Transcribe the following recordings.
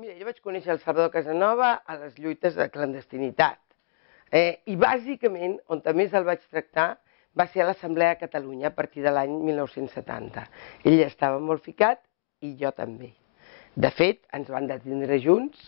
Mira, jo vaig conèixer el Salvador Casanova a les lluites de clandestinitat. Eh, I bàsicament, on més el vaig tractar, va ser a l'Assemblea de Catalunya a partir de l'any 1970. Ell estava molt ficat i jo també. De fet, ens van detindre junts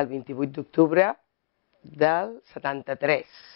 el 28 d'octubre del 73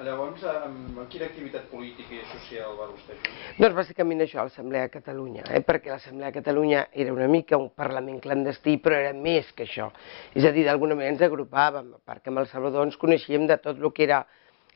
Llavors, amb, quina activitat política i social va vostè fer? Doncs bàsicament això, l'Assemblea de Catalunya, eh? perquè l'Assemblea de Catalunya era una mica un Parlament clandestí, però era més que això. És a dir, d'alguna manera ens agrupàvem, perquè amb el Salvador ens coneixíem de tot el que era...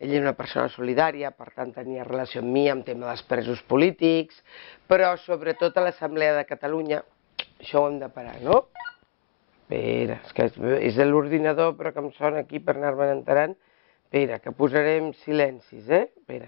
Ell era una persona solidària, per tant tenia relació amb mi amb tema dels presos polítics, però sobretot a l'Assemblea de Catalunya, això ho hem de parar, no? Espera, és que és l'ordinador, però que em sona aquí per anar-me'n enterant. Espera, que posarem silencis, eh? Espera.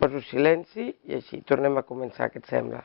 Poso silenci i així tornem a començar, què et sembla?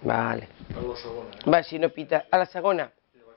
Vale. A la segona, eh? Va, si no pita. A la segona. La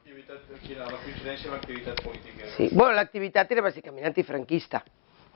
coincidència amb l'activitat política? Sí. Bueno, l'activitat era bàsicament antifranquista.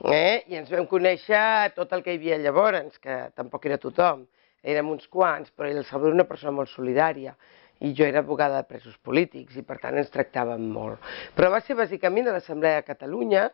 Eh? I ens vam conèixer tot el que hi havia llavors, que tampoc era tothom. Érem uns quants, però el Salvador era una persona molt solidària i jo era abogada de presos polítics i per tant ens tractàvem molt. Però va ser bàsicament a l'Assemblea de Catalunya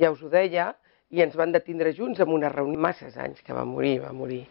ja us ho deia, i ens van detindre junts amb una reunió, masses anys que va morir, va morir,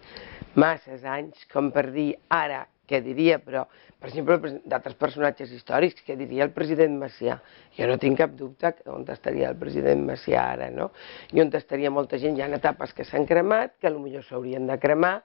masses anys, com per dir ara, què diria, però, per exemple, d'altres personatges històrics, què diria el president Macià. Jo no tinc cap dubte on estaria el president Macià ara, no? I on estaria molta gent, hi ha etapes que s'han cremat, que potser s'haurien de cremar,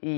i,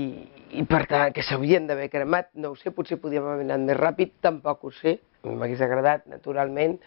i per tant, que s'haurien d'haver cremat, no ho sé, potser podíem haver anat més ràpid, tampoc ho sé, m'hagués agradat, naturalment,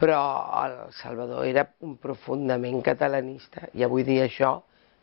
però el Salvador era un profundament catalanista i avui dia això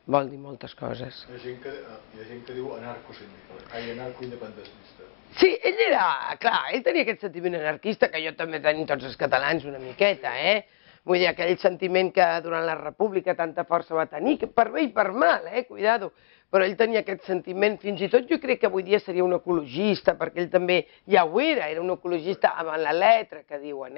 vol dir moltes coses. Hi ha gent que, hi ha gent que diu anarco-independentista. Sí, ell era, clar, ell tenia aquest sentiment anarquista que jo també tenim tots els catalans una miqueta, eh? Vull dir, aquell sentiment que durant la república tanta força va tenir, que per bé i per mal, eh? Cuidado. Però ell tenia aquest sentiment, fins i tot jo crec que avui dia seria un ecologista, perquè ell també ja ho era, era un ecologista amb la letra que diuen,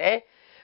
eh?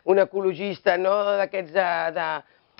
Un ecologista no d'aquests de, de,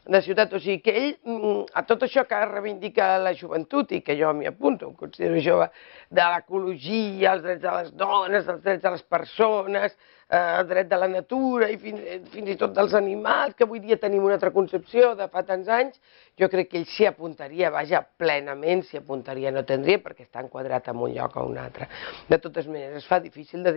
de ciutat, o sigui que ell, mm, a tot això que reivindica la joventut i que jo m'hi apunto, em considero jove, de l'ecologia, els drets de les dones, els drets de les persones, eh, el dret de la natura i fins, fins i tot dels animals, que avui dia tenim una altra concepció de fa tants anys, jo crec que ell s'hi apuntaria, vaja, plenament s'hi apuntaria, no tindria perquè està enquadrat en un lloc o un altre. De totes maneres, es fa difícil de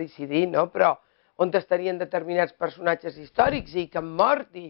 decidir, no? Però on estarien determinats personatges històrics i que han mort i,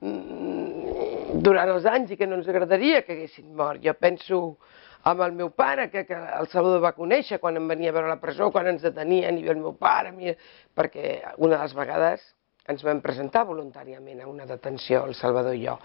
mm, durant els anys i que no ens agradaria que haguessin mort. Jo penso amb el meu pare, que, que el Salvador va conèixer quan em venia a veure a la presó, quan ens detenien, i el meu pare, mi, perquè una de les vegades ens vam presentar voluntàriament a una detenció, el Salvador i jo,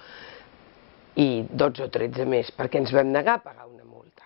i 12 o 13 més, perquè ens vam negar a pagar una multa.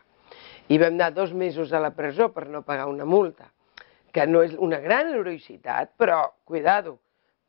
I vam anar dos mesos a la presó per no pagar una multa que no és una gran heroïcitat, però, cuidado,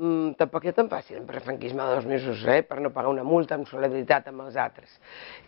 mmm, tampoc és tan fàcil per franquisme de dos mesos, eh, per no pagar una multa amb solidaritat amb els altres.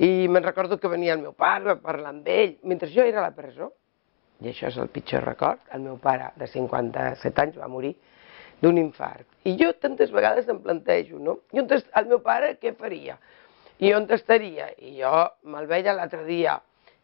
I me'n recordo que venia el meu pare, va parlar amb ell, mentre jo era a la presó, i això és el pitjor record, el meu pare de 57 anys va morir d'un infart. I jo tantes vegades em plantejo, no? I on el meu pare què faria? I on estaria? I jo me'l veia l'altre dia,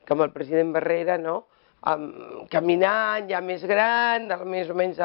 com el president Barrera, no?, um, caminant, ja més gran, del més o menys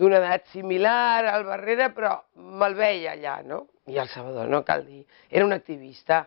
d'una edat similar al Barrera, però me'l veia allà, no? I el Salvador, no cal dir, era un activista.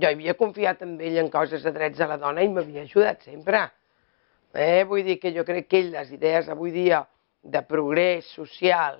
Jo havia confiat en ell en coses de drets de la dona i m'havia ajudat sempre. Eh? Vull dir que jo crec que ell, les idees avui dia de progrés social,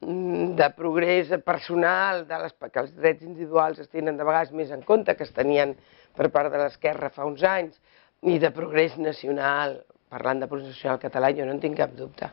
mm, de progrés personal, de les, que els drets individuals es tenen de vegades més en compte que es tenien per part de l'esquerra fa uns anys, ni de progrés nacional, parlant de progrés nacional català, jo no en tinc cap dubte.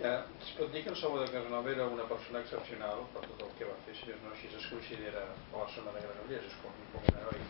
Ja, es pot dir que el Salvador Casanova era una persona excepcional per tot el que va fer, si no així es considera a la zona de Granollers, és com, com un heroi.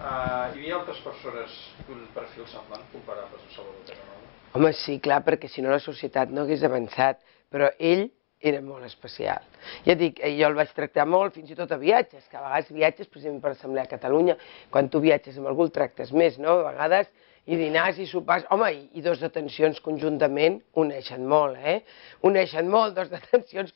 Uh, hi havia altres persones d'un perfil semblant comparables al Salvador Casanova? Home, sí, clar, perquè si no la societat no hagués avançat, però ell era molt especial. Ja dic, eh, jo el vaig tractar molt, fins i tot a viatges, que a vegades viatges, exemple, per l'Assemblea de Catalunya, quan tu viatges amb algú el tractes més, no? A vegades i dinars i sopars, home, i, i dos detencions conjuntament uneixen molt, eh? Uneixen molt, dos detencions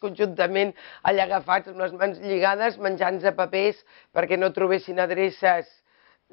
conjuntament allà agafats amb les mans lligades, menjant-se papers perquè no trobessin adreces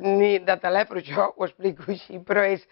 ni de telèfon, jo ho explico així, però és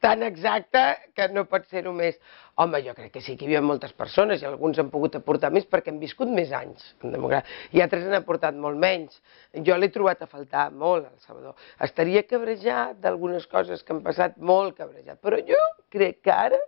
tan exacte que no pot ser només... Home, jo crec que sí que hi havia moltes persones i alguns han pogut aportar més perquè han viscut més anys en democràcia i altres han aportat molt menys. Jo l'he trobat a faltar molt, El Salvador. Estaria cabrejat d'algunes coses que han passat, molt cabrejat, però jo crec que ara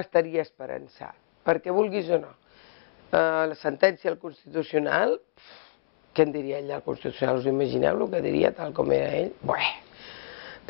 estaria esperançat, perquè vulguis o no. Uh, la sentència del Constitucional, què en diria ell del Constitucional? Us imagineu el que diria tal com era ell? Bueh.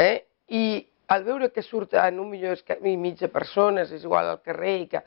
Eh? I al veure que surten un milió i mig de persones, és igual al carrer, i que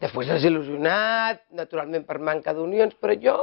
després és il·lusionat, naturalment per manca d'unions, però jo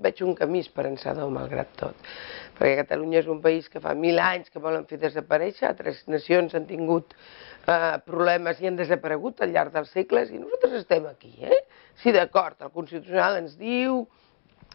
veig un camí esperançador malgrat tot. Perquè Catalunya és un país que fa mil anys que volen fer desaparèixer, altres nacions han tingut eh, problemes i han desaparegut al llarg dels segles i nosaltres estem aquí, eh? Sí, d'acord, el Constitucional ens diu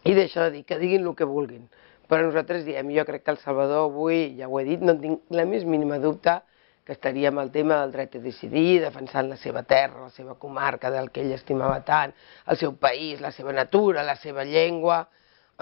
i deixa de dir, que diguin el que vulguin. Però nosaltres diem, jo crec que El Salvador avui, ja ho he dit, no tinc la més mínima dubte que estaria amb el tema del dret a decidir, defensant la seva terra, la seva comarca, del que ell estimava tant, el seu país, la seva natura, la seva llengua,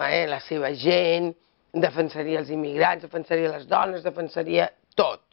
eh, la seva gent, defensaria els immigrants, defensaria les dones, defensaria tot.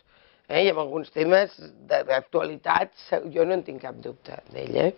Eh? I amb alguns temes d'actualitat jo no en tinc cap dubte d'ell. Eh?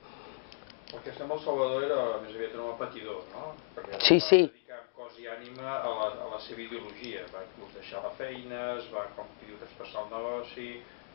El que sembla el Salvador era més aviat un patidor, no? Perquè sí, sí. I ànima a la, a la seva ideologia, va deixar la feina, es va, com diu, traspassar el negoci,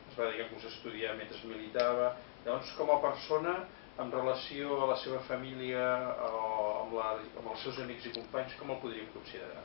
es va a estudiar mentre militava. Llavors, com a persona, en relació a la seva família o amb, la, amb els seus amics i companys, com el podríem considerar?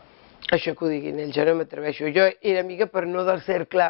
Això que ho diguin ells, jo no m'atreveixo. Jo era amiga per no del cercle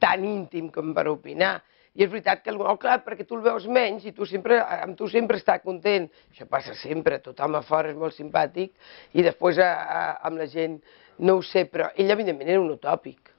tan íntim com per opinar. I és veritat que, oh, clar, perquè tu el veus menys i tu sempre, amb tu sempre està content. Això passa sempre, tothom a fora és molt simpàtic i després a, a, amb la gent no ho sé, però ell evidentment era un utòpic.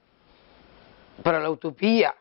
Però l'utopia,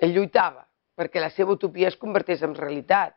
ell lluitava perquè la seva utopia es convertés en realitat.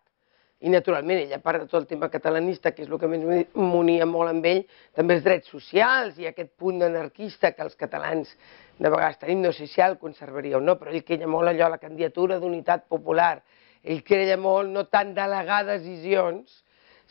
I naturalment, ell, a part de tot el tema catalanista, que és el que més m'unia molt amb ell, també els drets socials i aquest punt anarquista que els catalans de vegades tenim, no sé si el conservaria o no, però ell queia molt allò, la candidatura d'unitat popular. Ell creia molt no tant delegar decisions,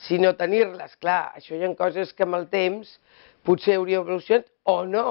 sinó tenir-les. Clar, això hi ha coses que amb el temps potser hauria evolucionat o no.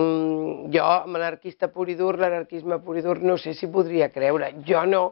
Mm, jo, amb l'anarquista pur i dur, l'anarquisme pur i dur, no sé si podria creure. Jo no.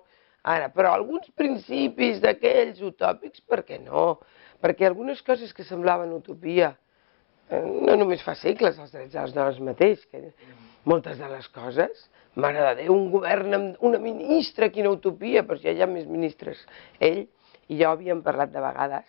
Ara, però alguns principis d'aquells utòpics, per què no? Perquè algunes coses que semblaven utopia, eh, no només fa segles els drets de les dones mateix, que moltes de les coses, mare de Déu, un govern amb una ministra, quina utopia, però ja hi ha més ministres. Ell i jo havíem parlat de vegades,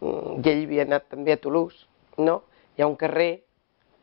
mm, i ell havia anat també a Toulouse, no? Hi ha un carrer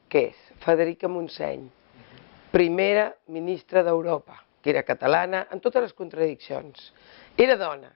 que és Federica Montseny, primera ministra d'Europa, que era catalana, en totes les contradiccions. Era dona,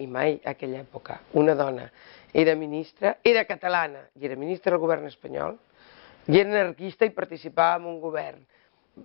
i mai a aquella època, una dona, era ministra, era catalana i era ministra del govern espanyol, i era anarquista i participava en un govern.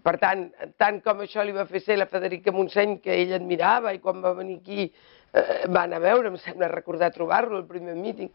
Per tant, tant com això li va fer ser la Federica Montseny, que ell admirava, i quan va venir aquí eh, va anar a veure, em sembla recordar trobar-lo, el primer míting,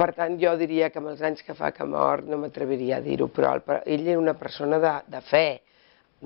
per tant, jo diria que amb els anys que fa que mor no m'atreviria a dir-ho, però ell era una persona de, de fe,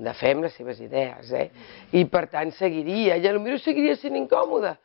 de fe amb les seves idees, eh? I per tant seguiria, i potser seguiria sent incòmode,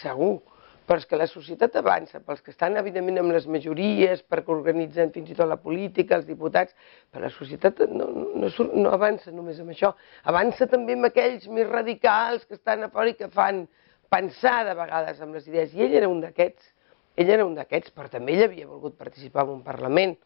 segur, però és que la societat avança, pels que estan evidentment amb les majories, perquè organitzen fins i tot la política, els diputats, però la societat no, no, no avança només amb això, avança també amb aquells més radicals que estan a fora i que fan pensar de vegades amb les idees, i ell era un d'aquests. Ell era un d'aquests, però també ell havia volgut participar en un Parlament.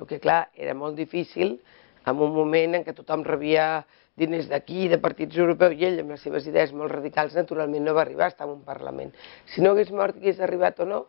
El que, clar, era molt difícil en un moment en què tothom rebia diners d'aquí, de partits europeus, i ell, amb les seves idees molt radicals, naturalment no va arribar a estar en un Parlament. Si no hagués mort hagués arribat o no,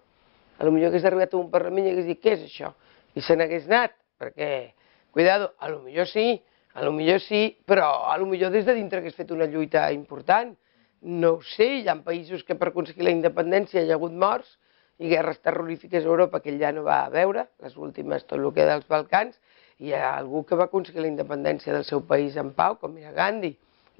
a lo millor hagués arribat a un Parlament i hagués dit, què és això? I se n'hagués anat, perquè, cuidado, a lo millor sí, a lo millor sí, però a lo millor des de dintre hagués fet una lluita important. No ho sé, hi ha països que per aconseguir la independència hi ha hagut morts, i guerres terrorífiques a Europa que ell ja no va veure, les últimes, tot el que dels Balcans, hi ha algú que va aconseguir la independència del seu país en pau, com era Gandhi.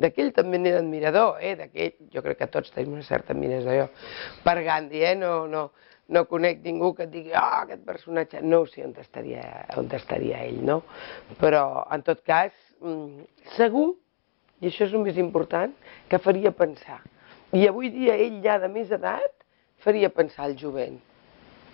D'aquell també n'era admirador, eh? d'aquell, jo crec que tots tenim una certa admiració per Gandhi, eh? no, no, no conec ningú que et digui, ah, oh, aquest personatge, no sé on estaria, on estaria ell, no? Però, en tot cas, mm, segur, i això és el més important, que faria pensar. I avui dia ell ja de més edat faria pensar el jovent.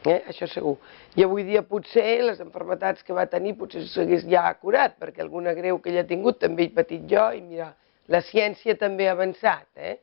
Eh? Això segur. I avui dia potser les enfermetats que va tenir potser s'hagués ja curat, perquè alguna greu que ell ha tingut també he patit jo, i mira, la ciència també ha avançat. Eh?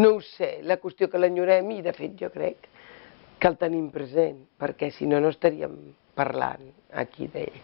No ho sé, la qüestió que l'enyorem, i de fet jo crec que el tenim present, perquè si no, no estaríem parlant aquí d'ell.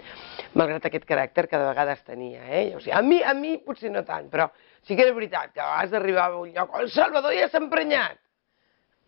Malgrat aquest caràcter que de vegades tenia, eh? O sigui, a, mi, a mi potser no tant, però sí que era veritat que a vegades arribava a un lloc, el Salvador ja s'ha emprenyat,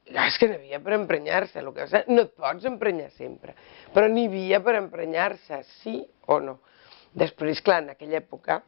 és que n'hi havia per emprenyar-se, el que passa, no et pots emprenyar sempre, però n'hi havia per emprenyar-se, sí o no. Després, clar, en aquella època,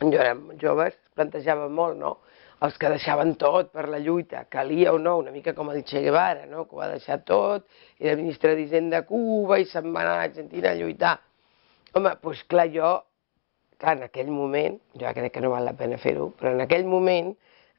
jo érem joves, es plantejava molt, no?, els que deixaven tot per la lluita, calia o no, una mica com el Che Guevara, no?, que ho va deixar tot, era ministre d'Hisenda de Cuba i se'n va anar a l'Argentina a lluitar. Home, doncs clar, jo, clar, en aquell moment, jo crec que no val la pena fer-ho, però en aquell moment,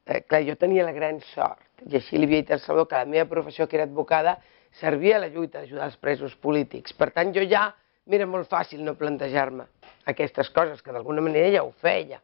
eh, clar, jo tenia la gran sort, i així li havia dit al Salvador que la meva professió, que era advocada, servia a la lluita d'ajudar els presos polítics. Per tant, jo ja m'era molt fàcil no plantejar-me aquestes coses, que d'alguna manera ja ho feia.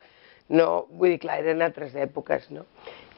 No, vull dir, clar, eren altres èpoques, no?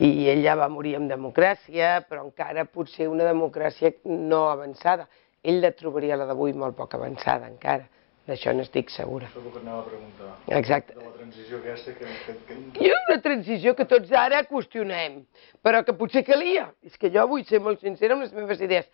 I ell ja va morir amb democràcia, però encara potser una democràcia no avançada. Ell la trobaria la d'avui molt poc avançada, encara. D'això n'estic segura. Això és el que anava a preguntar. Exacte. De la transició aquesta que... que, que... Hi ha una transició que tots ara qüestionem, però que potser calia. És que jo vull ser molt sincera amb les meves idees.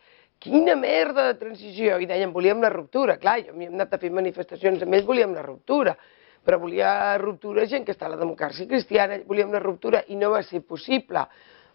Quina merda de transició! I deien, volíem la ruptura. Clar, jo m'hi hem anat a fer manifestacions amb ells, volíem la ruptura però volia ruptura gent que està a la democràcia cristiana, volíem una ruptura i no va ser possible.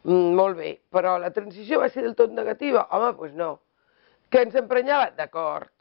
Mm, molt bé, però la transició va ser del tot negativa? Home, doncs no. Que ens emprenyava? D'acord.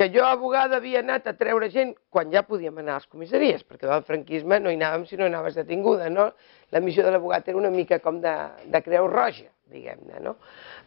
Que jo, abogada, havia anat a treure gent quan ja podíem anar a les comissaries, perquè del franquisme no hi anàvem si no anaves detinguda, no? La missió de l'abogat era una mica com de, de creu roja, diguem-ne, no?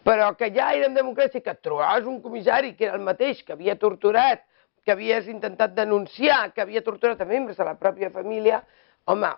Però que ja érem democràcia, que trobaves un comissari que era el mateix, que havia torturat que havies intentat denunciar, que havia torturat a membres de la pròpia família, home,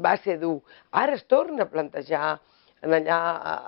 va ser dur. Ara es torna a plantejar en allà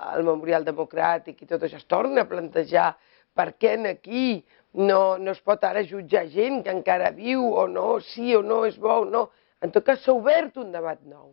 al Memorial Democràtic i tot això, es torna a plantejar per què aquí no, no es pot ara jutjar gent que encara viu o no, sí o no, és bo o no. En tot cas, s'ha obert un debat nou.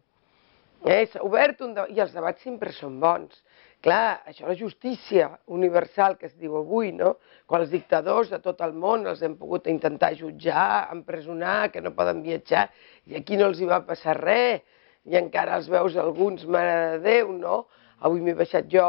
Eh? S'ha obert un debat, i els debats sempre són bons. Clar, això la justícia universal que es diu avui, no? Quan els dictadors de tot el món els hem pogut intentar jutjar, empresonar, que no poden viatjar, i aquí no els hi va passar res, i encara els veus alguns, mare de Déu, no? Avui m'he baixat jo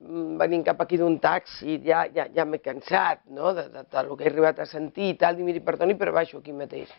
venint cap aquí d'un taxi, ja, ja, ja m'he cansat, no?, de, de, de, de, que he arribat a sentir i tal, i miri, perdoni, però baixo aquí mateix,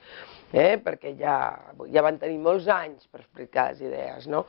eh?, perquè ja, ja van tenir molts anys per explicar les idees, no?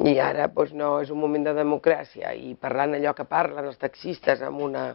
I ara doncs, no és un moment de democràcia i parlant allò que parlen els taxistes amb una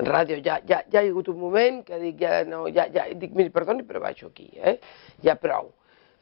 ràdio, ja, ja, ja ha hagut un moment que dic, ja, no, ja, ja, dic, miri, perdoni, però baixo aquí, eh? ja prou.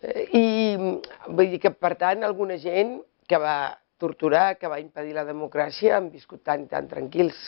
Eh, I vull dir que, per tant, alguna gent que va torturar, que va impedir la democràcia, han viscut tan i tan tranquils.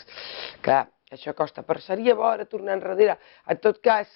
Clar, això costa, però seria bo ara tornar enrere. En tot cas,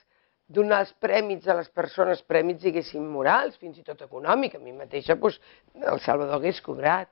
donar els prèmits a les persones, prèmits, diguéssim, morals, fins i tot econòmic. A mi mateixa, doncs, el Salvador hagués cobrat.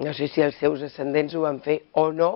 No sé si els seus ascendents ho van fer o no,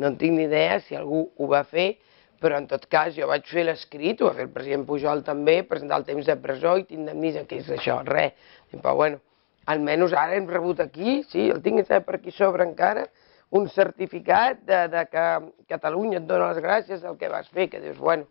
no en tinc ni idea si algú ho va fer, però en tot cas jo vaig fer l'escrit, ho va fer el president Pujol també, presentar el temps de presó i t'indemnitza, què és això? Res. Però bueno, almenys ara hem rebut aquí, sí, el tinc per aquí sobre encara, un certificat de, de que Catalunya et dona les gràcies del que vas fer, que dius, bueno,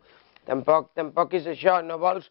Tampoc, tampoc és això, no vols...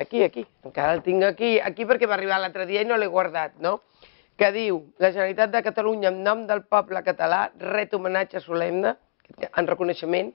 Aquí, aquí, encara el tinc aquí, aquí perquè va arribar l'altre dia i no l'he guardat, no? Que diu, la Generalitat de Catalunya, en nom del poble català, ret homenatge solemne, en reconeixement,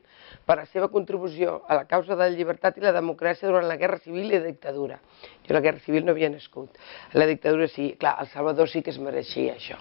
per la seva contribució a la causa de la llibertat i la democràcia durant la Guerra Civil i la dictadura. Jo la Guerra Civil no havia nascut. La dictadura sí, clar, el Salvador sí que es mereixia això.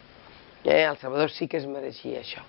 Eh? El Salvador sí que es mereixia això.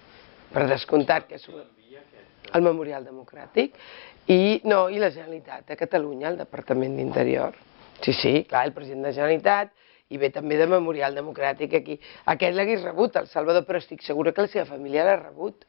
Per descomptat que és el Memorial Democràtic i, no, i la Generalitat de Catalunya, el Departament d'Interior. Sí, sí, clar, el president de la Generalitat, i ve també de Memorial Democràtic aquí. Aquest l'hagués rebut, el Salvador, però estic segura que la seva família l'ha rebut.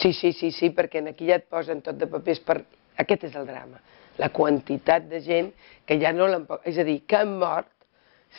Sí, sí, sí, sí, perquè aquí ja et posen tot de papers per... Aquest és el drama. La quantitat de gent que ja no l'han... És a dir, que han mort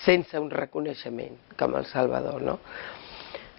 sense un reconeixement, com el Salvador, no?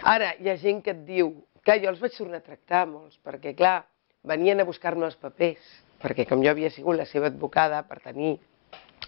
Ara, hi ha gent que et diu que jo els vaig tornar a tractar molts, perquè clar, venien a buscar-me els papers, perquè com jo havia sigut la seva advocada per tenir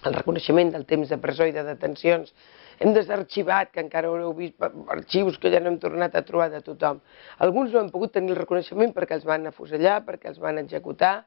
el reconeixement del temps de presó i de detencions, hem desarxivat, que encara ho heu vist, arxius que ja no hem tornat a trobar de tothom. Alguns no han pogut tenir el reconeixement perquè els van afusellar, perquè els van executar,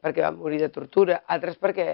perquè van morir de tortura, altres perquè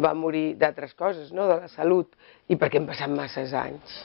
van morir d'altres coses, no? de la salut, i perquè han passat masses anys.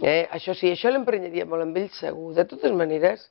Eh? Això sí, això l'emprenyaria molt amb ell segur. De totes maneres,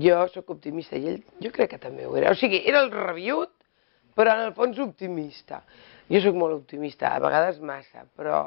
jo sóc optimista i ell jo crec que també ho era. O sigui, era el rabiut, però en el fons optimista. Jo sóc molt optimista, a vegades massa, però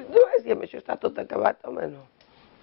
no és dir, amb això està tot acabat, home, no.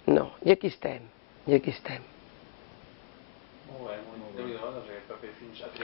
No, i aquí estem, i aquí estem. Molt bé, molt bé. Doncs.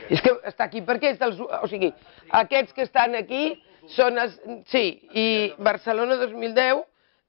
És que està aquí perquè és dels... O sigui, aquests que estan aquí són els... Sí, i Barcelona 2010,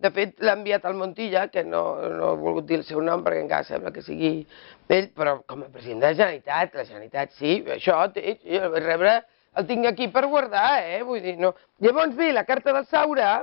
de fet l'ha enviat al Montilla, que no, no he volgut dir el seu nom perquè encara sembla que sigui ell, però com a president de la Generalitat, la Generalitat sí, això té, sí, el vaig rebre, el tinc aquí per guardar, eh? Vull dir, no. Llavors ve la carta del Saura,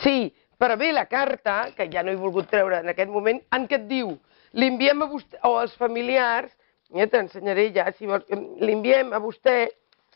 sí, però ve la carta, que ja no he volgut treure en aquest moment, en què et diu, li enviem a vostè, o als familiars, ja t'ensenyaré ja, si vols, li enviem a vostè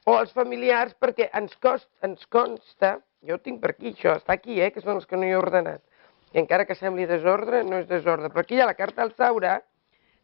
o als familiars perquè ens, cost, ens consta, jo ho tinc per aquí, això està aquí, eh, que són els que no hi he ordenat, i encara que sembli desordre, no és desordre, però aquí hi ha la carta al Saura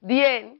dient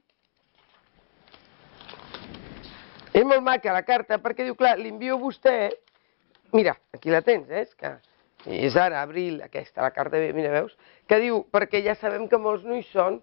és molt maca la carta perquè diu, clar, li envio a vostè, mira, aquí la tens, eh? És que és ara, abril, aquesta, la carta, mira, veus? Que diu, perquè ja sabem que molts no hi són.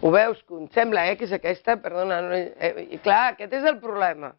Ho veus? Que em sembla, eh, que és aquesta, perdona, no, eh, i clar, aquest és el problema.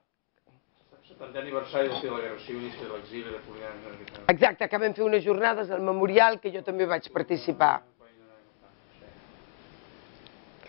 70è aniversari de la Guerra Civil i de l'exili de Poliana. Exacte, que vam fer unes jornades al memorial que jo també vaig participar.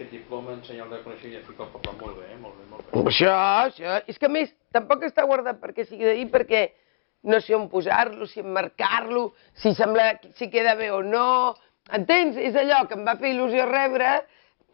Aquest diploma en senyal de coneixement i fica el poble molt bé, eh? molt bé, molt bé. Això, això, és que més tampoc està guardat perquè sigui d'ahir perquè no sé on posar-lo, si emmarcar-lo, si sembla, si queda bé o no, entens? És allò que em va fer il·lusió rebre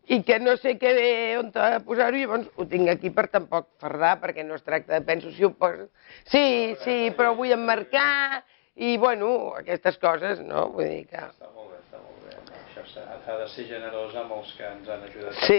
i que no sé què, on posar-ho, llavors ho tinc aquí per tampoc fardar, perquè no es tracta de, penso, si ho poso... Sí, sí, però vull emmarcar, i bueno, aquestes coses, no? Vull dir que... Està molt bé, està molt s'ha de ser generós amb els que ens han ajudat. Sí,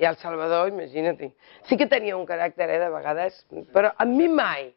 i el Salvador, imagina't. Sí que tenia un caràcter, eh, de vegades, però a mi mai.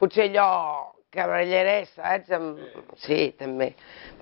Potser allò cavallerès, saps? Amb... Sí, també.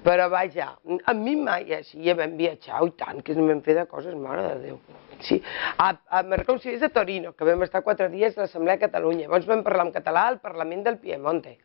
Però vaja, a mi mai així, ja vam viatjar, i tant, que ens vam fer de coses, mare de Déu. Sí, a, a Marcou Civils de Torino, que vam estar quatre dies a l'Assemblea de Catalunya. Llavors vam parlar en català al Parlament del Piemonte.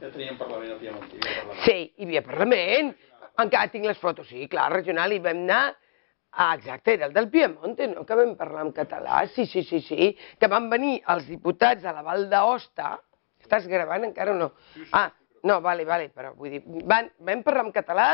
Ja teníem parlament al Piemonte. hi parlament. Sí, hi havia Parlament. Encara tinc les fotos, sí, clar, regional, i vam anar... Ah, exacte, era el del Piemonte, no? Que vam parlar en català, sí, sí, sí, sí. Que van venir els diputats de la Val d'Aosta. Estàs gravant encara o no? Ah, no, vale, vale, però vull dir, van, vam parlar en català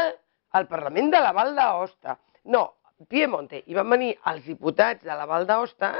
al Parlament de la Val d'Aosta. No, Piemonte, i van venir els diputats de la Val d'Aosta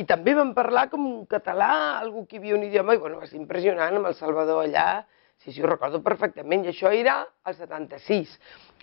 i també van parlar com un català, algú que hi havia un idioma, i bueno, va ser impressionant amb el Salvador allà, sí, sí, ho recordo perfectament, i això era el 76,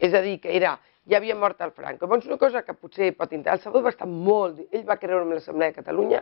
és a dir, que era, ja havia mort el Franco. Llavors, una cosa que potser pot interessar, el Salvador va estar molt, ell va creure en l'Assemblea de Catalunya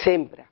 sempre,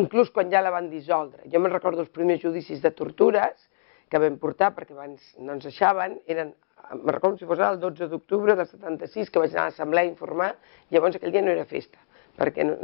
inclús quan ja la van dissoldre. Jo me'n recordo els primers judicis de tortures que vam portar, perquè abans no ens deixaven, eren, me'n recordo si fos el 12 d'octubre del 76, que vaig anar a l'Assemblea a informar, llavors aquell dia no era festa, perquè no,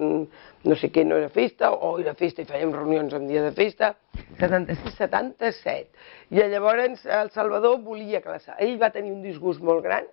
no sé què no era festa, o era festa i fèiem reunions en dia de festa, 76-77. I llavors el Salvador volia que la... Ell va tenir un disgust molt gran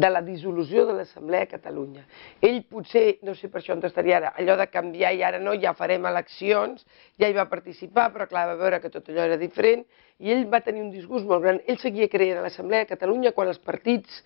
de la dissolució de l'Assemblea de Catalunya. Ell potser, no sé per això on estaria ara, allò de canviar i ara no, ja farem eleccions, ja hi va participar, però clar, va veure que tot allò era diferent, i ell va tenir un disgust molt gran. Ell seguia creient a l'Assemblea de Catalunya quan els partits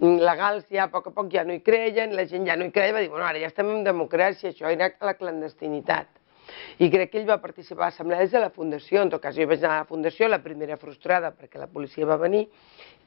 legals ja a poc a poc ja no hi creien, la gent ja no hi creia, va dir, bueno, ara ja estem en democràcia, això era la clandestinitat. I crec que ell va participar a l'assemblea des de la Fundació, en tot cas jo vaig anar a la Fundació, la primera frustrada perquè la policia va venir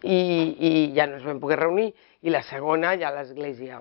i, i ja no es vam poder reunir, i la segona ja a l'església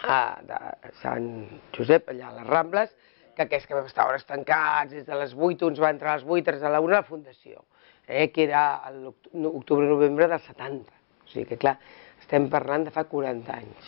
de Sant Josep, allà a les Rambles, que aquests que vam estar hores tancats, des de les 8, uns van entrar a les 8, tres a la 1, a la Fundació, eh, que era l'octubre-novembre del 70. O sigui que, clar, estem parlant de fa 40 anys.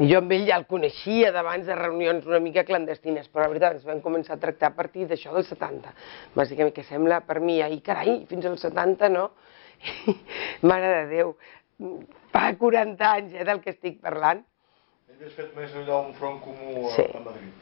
Jo amb ell ja el coneixia d'abans de reunions una mica clandestines, però la veritat ens vam començar a tractar a partir d'això del 70. Bàsicament, que sembla per mi, ai, carai, fins al 70, no? Mare de Déu, fa 40 anys eh, del que estic parlant. Havies fet més allò un front comú a, Sí. a Madrid,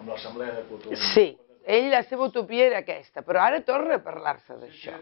amb l'Assemblea de Cotonou. Sí, ell la seva utopia era aquesta, però ara torna a parlar-se d'això.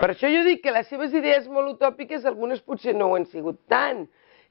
Per això jo dic que les seves idees molt utòpiques, algunes potser no ho han sigut tant,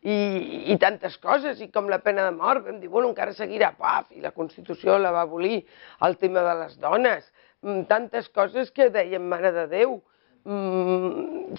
i, i tantes coses, i com la pena de mort, vam dir, bueno, encara seguirà, paf, i la Constitució la va abolir, el tema de les dones, mm, tantes coses que dèiem, mare de Déu, mm,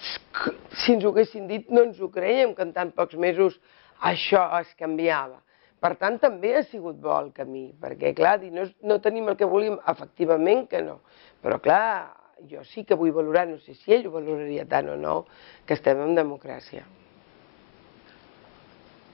si ens ho haguessin dit no ens ho creiem, que en tan pocs mesos això es canviava. Per tant, també ha sigut bo el camí, perquè, clar, dir, no, no tenim el que volíem, efectivament que no, però, clar, jo sí que vull valorar, no sé si ell ho valoraria tant o no, que estem en democràcia.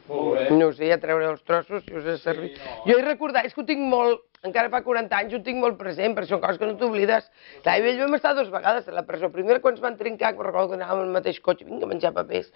Molt bé. No ho sé, ja treure els trossos, si us ha servit. no. Jo he recordat, és que ho tinc molt, encara fa 40 anys, ho tinc molt present, però són coses que no t'oblides. Clar, i ell vam estar dues vegades a la presó. Primer, quan ens van trincar, que recordo que anàvem al mateix cotxe, vinga, a menjar papers,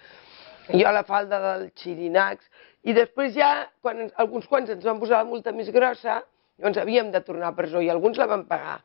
jo a la falda del xirinacs, i després ja, quan alguns quants ens van posar la multa més grossa, llavors havíem de tornar a presó, i alguns la van pagar.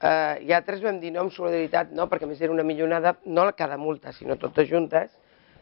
Uh, I altres vam dir no, amb solidaritat, no, perquè a més era una millonada, no cada multa, sinó totes juntes,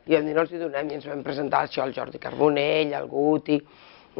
i vam dir no els hi donem, i ens vam presentar això, el Jordi Carbonell, el Guti,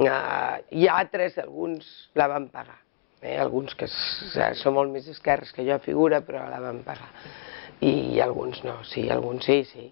uh, i altres, alguns la van pagar. Eh? Alguns que són molt més esquerres que jo figura, però la van pagar. I alguns no, sí, alguns sí, sí.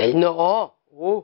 Ell no, uh,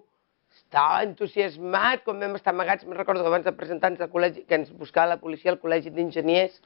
estava entusiasmat quan vam estar amagats, me'n recordo que abans de presentar-nos al col·legi, que ens buscava la policia al col·legi d'enginyers,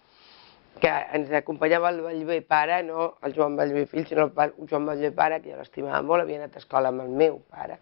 que ens acompanyava el Bellver pare, no el Joan Bellver fill, sinó el, Joan Bellver pare, que jo l'estimava molt, havia anat a escola amb el meu pare.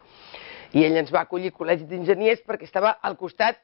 I ell ens va acollir al col·legi d'enginyers perquè estava al costat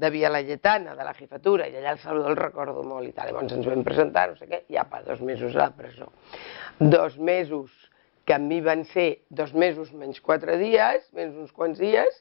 de Via Laietana, de la jefatura, i allà el Salvador el recordo molt i tal. Llavors ens vam presentar, no sé què, i apa, dos mesos a la presó. Dos mesos que a mi van ser dos mesos menys quatre dies, menys uns quants dies,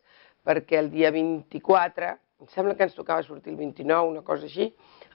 perquè el dia 24, em sembla que ens tocava sortir el 29, una cosa així,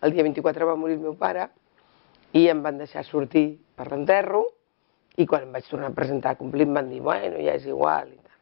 el dia 24 va morir el meu pare i em van deixar sortir per l'enterro i quan em vaig tornar a presentar a complir em van dir, bueno, ja és igual i tal.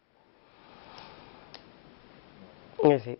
I sí.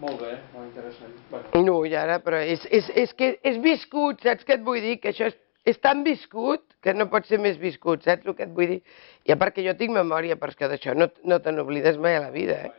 Molt bé, molt interessant. Bueno, No, i ara, però és, és, és que és viscut, saps què et vull dir? Que això és, és tan viscut que no pot ser més viscut, saps el que et vull dir? I a part que jo tinc memòria, però és que d'això no, no te n'oblides mai a la vida, eh?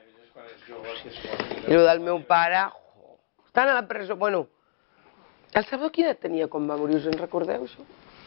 I el del meu pare, jo, estan a la presó, bueno, el Salvador quina edat tenia quan va morir, us en recordeu, això?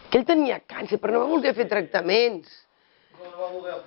Que ell tenia càncer, però no va voler fer tractaments.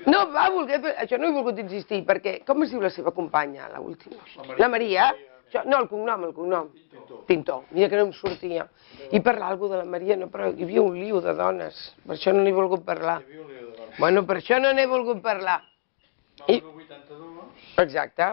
No va voler fer... Això no he volgut insistir, perquè... Com es diu la seva companya, la última? La Maria. Això, no, el cognom, el cognom. Tintó. Mira que no em sortia. I parlar alguna de la Maria, no, però hi havia un liu de dones. Per això no n'he volgut parlar. Bueno, per això no n'he volgut parlar. I- Número 82. Exacte,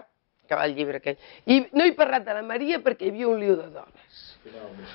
que va el llibre aquell. I no he parlat de la Maria perquè hi havia un liu de dones.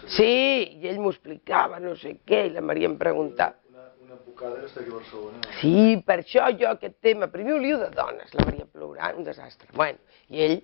Sí, i ell m'ho explicava, no sé què, i la Maria em preguntava. Una, una advocada que està aquí a Barcelona. Sí, per això jo aquest tema, primer un liu de dones, la Maria plorant, un desastre. Bueno, i ell,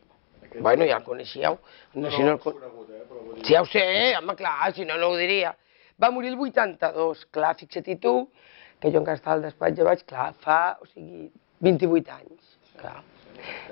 bueno, ja el coneixíeu, no, si no el conegut, eh? Però dir... Sí, ja ho sé, home, clar, si no, no ho diria. Va morir el 82, clar, fixa't-hi tu, que jo encara estava al despatx, ja vaig, clar, fa, o sigui, 28 anys, clar.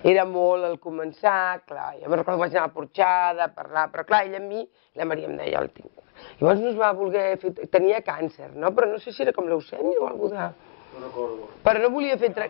Era molt al començar, clar, jo me'n recordo que vaig anar a la porxada, a parlar, però clar, ella a mi, la Maria em deia, el tinc. Llavors no es va voler fer, tenia càncer, no? Però no sé si era com leucèmia o alguna de... No recordo. Però no volia fer... Tra...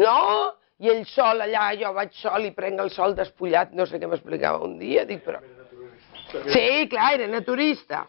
No! I ell sol allà, jo vaig sol i prenc el sol despullat, no sé què m'explicava un dia, dic, però... Sí, clar, era naturista.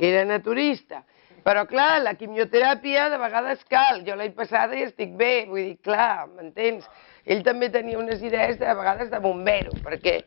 Era naturista. Però, clar, la quimioteràpia de vegades cal. Jo l'any passada i estic bé, vull dir, clar, m'entens? Ell també tenia unes idees de, a vegades de bombero, perquè,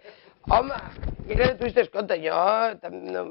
home, era naturista, escolta, jo no,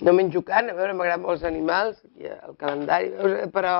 no menjo carn, a veure, m'agraden molt els animals, el calendari, veus, però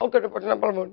el que no pots anar pel món.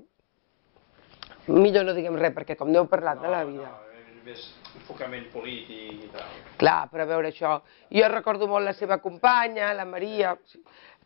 Millor no diguem res, perquè com no heu parlat de la vida... No, és més enfocament polític i tal. Clar, per a veure això. Jo recordo molt la seva companya, la Maria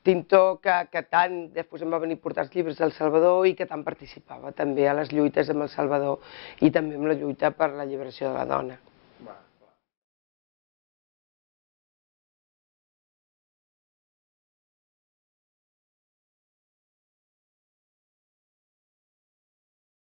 Tintó, que, que tant després em va venir a portar els llibres del Salvador i que tant participava també a les lluites amb el Salvador i també amb la lluita per la lliberació de la dona.